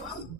Well,